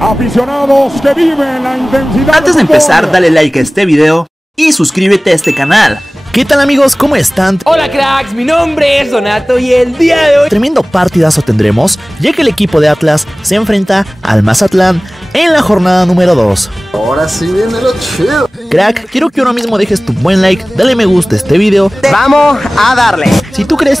Aficionados que viven la intensidad. Antes de empezar, dale like a este video y suscríbete a este canal. ¿Qué tal amigos? ¿Cómo están? Hola cracks, mi nombre es Donato y el día de hoy Tremendo partidazo tendremos, ya que el equipo de Atlas se enfrenta al Mazatlán en la jornada número 2. Ahora sí viene lo chido. Crack, quiero que ahora mismo dejes tu buen like, dale me gusta a este video. vamos a darle. Si tú crees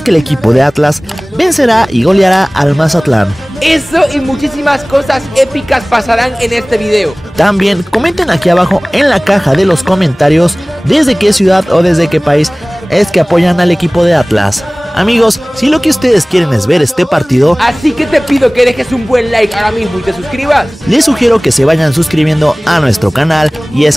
que el equipo de Atlas vencerá y goleará al Mazatlán. Eso y muchísimas cosas épicas pasarán en este video. También comenten aquí abajo en la caja de los comentarios desde qué ciudad o desde qué país es que apoyan al equipo de Atlas. Amigos, si lo que ustedes quieren es ver este partido, Así que te pido que dejes un buen like ahora mismo y te suscribas. les sugiero que se vayan suscribiendo a nuestro canal y es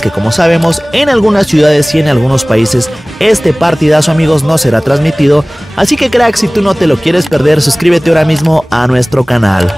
que como sabemos en algunas ciudades y en algunos países este partidazo amigos no será transmitido, así que crack si tú no te lo quieres perder suscríbete ahora mismo a nuestro canal.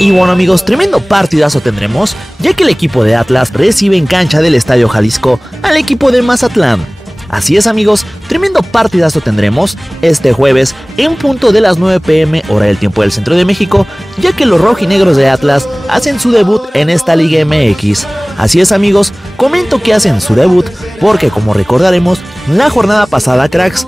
Y bueno amigos, tremendo partidazo tendremos, ya que el equipo de Atlas recibe en cancha del Estadio Jalisco al equipo de Mazatlán. Así es amigos, tremendo partidazo tendremos este jueves en punto de las 9 pm hora del tiempo del centro de México, ya que los rojinegros de Atlas hacen su debut en esta Liga MX. Así es amigos, comento que hacen su debut porque como recordaremos, la jornada pasada cracks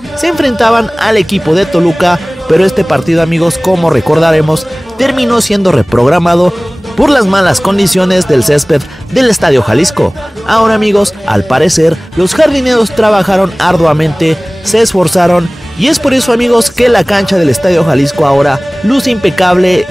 se enfrentaban al equipo de Toluca, pero este partido amigos como recordaremos terminó siendo reprogramado por las malas condiciones del césped del Estadio Jalisco. Ahora amigos, al parecer, los jardineros trabajaron arduamente, se esforzaron y es por eso amigos que la cancha del Estadio Jalisco ahora luce impecable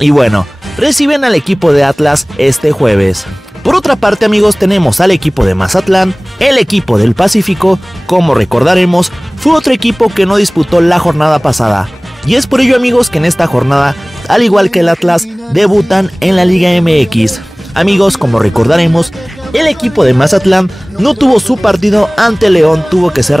y bueno, reciben al equipo de Atlas este jueves. Por otra parte amigos tenemos al equipo de Mazatlán, el equipo del Pacífico, como recordaremos, fue otro equipo que no disputó la jornada pasada. Y es por ello amigos que en esta jornada, al igual que el Atlas, debutan en la Liga MX. Amigos, como recordaremos, el equipo de Mazatlán no tuvo su partido ante León, tuvo que ser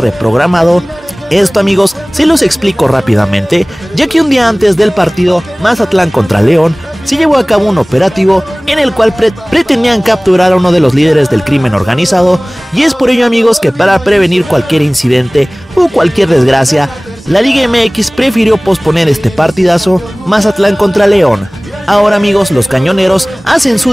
reprogramado. Esto amigos, se los explico rápidamente, ya que un día antes del partido Mazatlán contra León, se llevó a cabo un operativo en el cual pre- pretendían capturar a uno de los líderes del crimen organizado y es por ello amigos que para prevenir cualquier incidente o cualquier desgracia, la Liga MX prefirió posponer este partidazo Mazatlán contra León. Ahora amigos, los cañoneros hacen su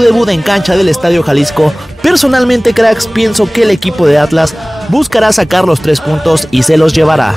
debut en cancha del Estadio Jalisco. Personalmente cracks, pienso que el equipo de Atlas buscará sacar los tres puntos y se los llevará.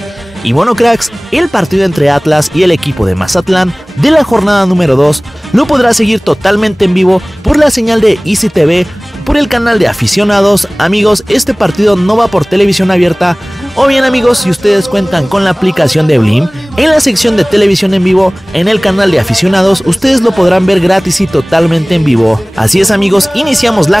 Y bueno cracks, el partido entre Atlas y el equipo de Mazatlán de la jornada número 2 lo podrá seguir totalmente en vivo por la señal de Easy TV, por el canal de aficionados. Amigos, este partido no va por televisión abierta. O bien amigos, si ustedes cuentan con la aplicación de Blim, en la sección de televisión en vivo, en el canal de aficionados, ustedes lo podrán ver gratis y totalmente en vivo. Así es amigos, iniciamos la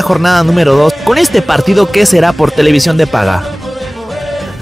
jornada número 2 con este partido que será por televisión de paga.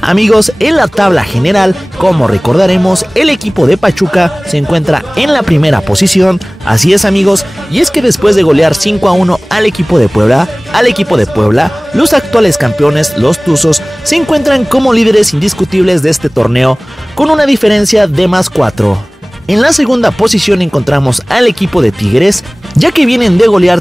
Amigos, en la tabla general, como recordaremos, el equipo de Pachuca se encuentra en la primera posición. Así es, amigos, y es que después de golear 5 a 1 al equipo de Puebla, al equipo de Puebla, los actuales campeones, los Tuzos, se encuentran como líderes indiscutibles de este torneo, con una diferencia de más 4. En la segunda posición encontramos al equipo de Tigres, ya que vienen de golear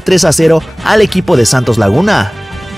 3 a 0 al equipo de Santos Laguna.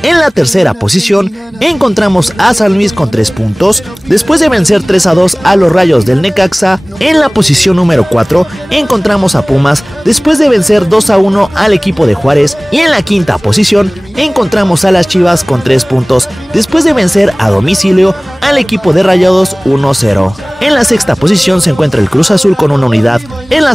En la tercera posición encontramos a San Luis con 3 puntos, después de vencer 3 a 2 a los Rayos del Necaxa. En la posición número 4 encontramos a Pumas, después de vencer 2 a 1 al equipo de Juárez. Y en la quinta posición encontramos a las Chivas con 3 puntos, después de vencer a domicilio al equipo de Rayados 1-0. En la sexta posición se encuentra el Cruz Azul con una unidad, en la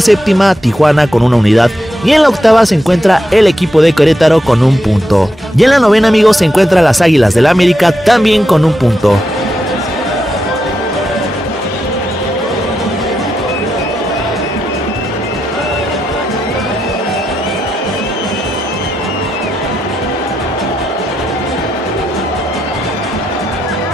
séptima Tijuana con una unidad y en la octava se encuentra el equipo de Querétaro con un punto. Y en la novena amigos se encuentra las Águilas del América también con un punto.